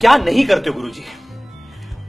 क्या नहीं करते हो गुरुजी?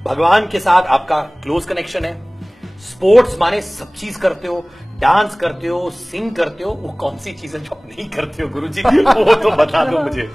भगवान के साथ आपका क्लोज कनेक्शन है। स्पोर्ट्स माने सब चीज़ करते हो डांस करते हो सिंग करते हो वो कौन सी चीज़ है जो आप नहीं करते हो गुरुजी? वो तो बता दो मुझे।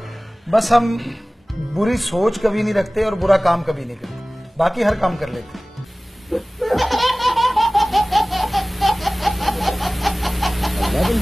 बस हम बुरी सोच कभी नहीं रखते और बुरा काम कभी नहीं करते। बाकी हर काम कर लेते। Eleven